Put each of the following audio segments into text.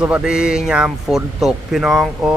สวัสดียามฝนตกพี่น้อง โอ้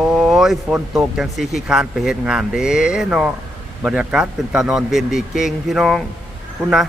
ยฝนตกจังสีขี้คร้านไปเฮ็ดงานเด้เนาะบรรยากาศเป็นตานอนเวนดีเก่งพี่น้องคุณนะ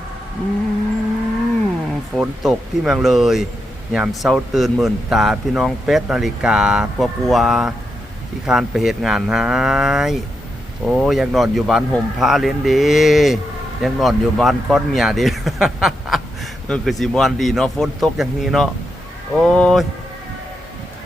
ฝนตกที่เมืองเลยยามเช้าตื่นหมื่นตาพี่น้องเป็ดนาฬิกากว่ากว่าๆขี้คานไปเฮ็ดงานให้โอ้ยังนอนอยู่บ้านห่มผ้าเล่นดียังนอนอยู่บ้านก้อนเมียดีเออคือสิมวนดีเนาะฝนตกอย่างนี้เนาะโอ้ย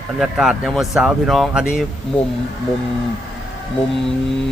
บรรยากาศยามมื้อเช้าพี่น้อง อันนี้มุมมุมมุม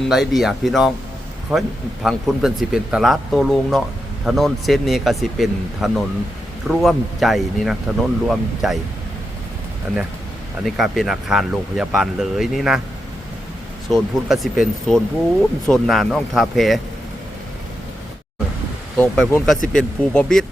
ไหนเดียพี่น้องค่อยทางพุ่นเป็นสิเป็นตลาดโตลุงเนาะถนนเส้นนี้ก็สิเป็นถนนร่วมใจนี่นะถนนร่วมใจอันเนี้ยอันนี้ก็เป็นอาคารโรงพยาบาลเลยนี่นะโซนพุ่นก็สิเป็นโซนพุ่นโซนนานน้องทาแพตรงไปพุ่นก็สิเป็นภูบอบิด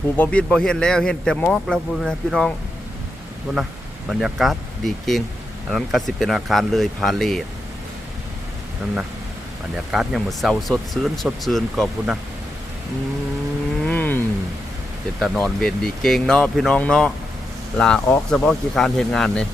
ภูบอบิดบ่เห็นแล้วเห็นแต่มอกแล้วพี่น้องพุ่นนะ บรรยากาศดีเก่งอันนั้นก็สิเป็นอาคารเลยพาเลทนั่นนะบรรยากาศยังมือเศร้าสดซื่นสดซื่นกอบพุ่นะอืมเป็นตานอนเวนดีเก่งเนาะพี่น้องเนาะลาออกสะบอกกี่คานเห็นงานเนี่ย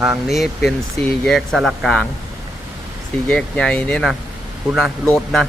ทางนี้เป็นสี่แยกสลักกลางสี่แยกใหญ่นี่นะคุณนะโลดนะ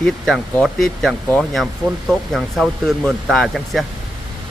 ติดจังกอติดจังกอยามฝนตกอย่างเศร้าตื่นเหมือนตาจังเสีย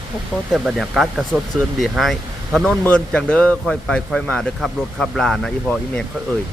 โอ้โหแต่บรรยากาศกระสดซื่นดีให้ ถนนเมินจังเด้อค่อยไปค่อยมาเด้อขับรถขับลานะอีพออีเมฆค่อยเอ่ย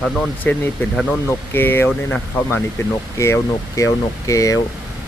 ถนนเส้นนี้เป็นถนนนกแก้วนี่นะเข้ามานี่เป็นนกแก้วนกแก้วนกแก้ว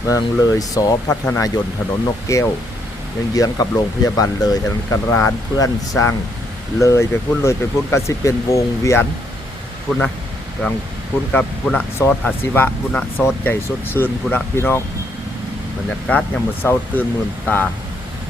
เมืองเลยสอพัฒนายนถนนนกแก้วยังเยื้องกับโรงพยาบาลเลยอันนั้นกันร้านเพื่อนสร้างเลยไปพุ่นเลยไปพุ่นก็สิเป็นวงเวียนพุ่นนะกลางพุ่นกับพุ่นนะซอสอาศิวะพุ่นนะซอสใจสดซื่นพุ่นนะพี่น้องบรรยากาศยามมื้อเช้าตื่นมื่นตา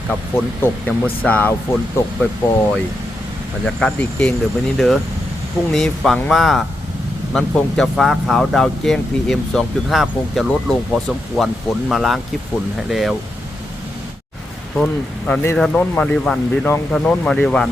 กับฝนตกยามมื้อเช้าฝนตกปล่อยๆบรรยากาศดีเก่งเด้อวันนี้เด้อพรุ่งนี้ฝังว่ามันคงจะฟ้าขาวดาวแจ้ง PM 2.5 คงจะลดลงพอสมควรฝนมาล้างคลิปฝุ่นให้แล้วทนอันนี้ถนนมาริวันพี่น้องถนนมาริวัน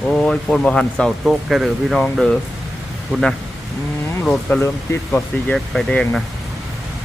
โอ้ยฝนบ่หันเสาโต๊กแกเด้อพี่น้องเด้อคุณนะรถก็เริ่มติดก็สีแยกไฟแดงนะ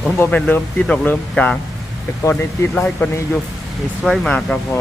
ผมบอกเป็นเริ่มติดดอกเริ่มจาง แต่ก่อนนี้ติดไล่กว่านี้อยู่ มีสวยมากก็พอ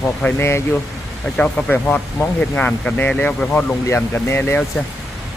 พอใครแน่อยู่แล้วเจ้าก็ไปฮอดมองเหตุงานกันแน่แล้วไปฮอดโรงเรียนกันแน่แล้วใช่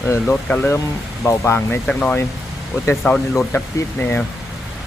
เออรถก็เริ่มเบาบางในจักหน่อยโอแต่เสานี่รถจักติดแนว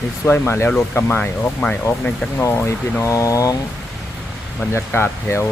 นี่สวยมาแล้วรถก็ใหม่ออกใหม่ออกในจักหน่อยพี่น้อง บรรยากาศแถว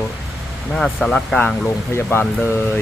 หน้าสารกลางโรงพยาบาลเลย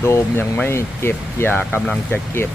โดมยังไม่เก็บเกี่ยกำลังจะเก็บ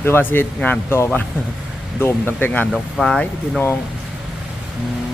หรือว่าเสร็จงานต่อว่าโดมตั้งแต่งานดอกไฟพี่น้อง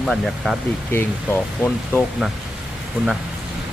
บรรยากาศดีเก่งต่อคนตกนะคุณนะ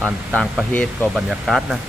ต่างต่างประเทศก็บรรยากาศนะ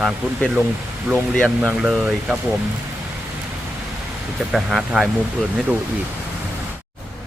ต่างคุณเป็นโรงโรงเรียนเมืองเลยครับผม จะไปหาถ่ายมุมอื่นให้ดูอีก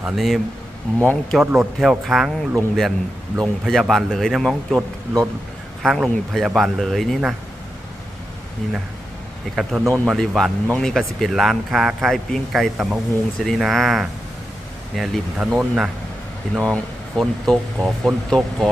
อันนี้มองจอดรถแถวค้างโรงเรียนโรงพยาบาลเลยนะมองจอดรถค้างโรงพยาบาลเลยนี่นะนี่นะนี่ก็ถนนมาริวันมองนี่ก็สิเป็นร้านค้าขายปิ้งไก่ตำมะฮุงสินี่นะเนี่ยริมถนนนะ พี่น้องฝนตกก่อฝนตกก่อ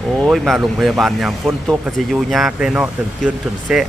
โอ้ยมาโรงพยาบาลยามฝนตกก็จะอยู่ยากเลยเนาะถึงจืนถึงเสะ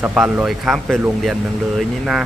สะพานลอยข้ามไปโรงเรียนเมืองเลยนี่นะ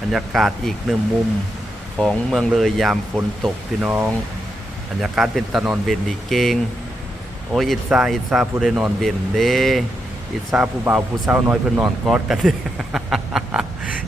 บรรยากาศอีกหนึ่งมุมของเมืองเลยยามฝนตกพี่น้องบรรยากาศเป็นตะนอนเบนดีเก่งโอ้ยอิดซาอิดซาผู้ได้นอนเบนเด้อิสาผู้เบาผู้สาน้อยเพิ่นนอนกอดกัน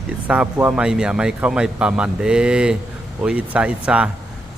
อิสาผัวใหม่เมียใหม่เข้าใหม่ปามันเด้โอ้ยอิสาอิสา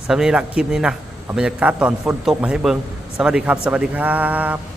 สำหรับนี้ละคลิปนี้นะเอาบรรยากาศตอนฝนตกมาให้เบิงสวัสดีครับ สวัสดีครับ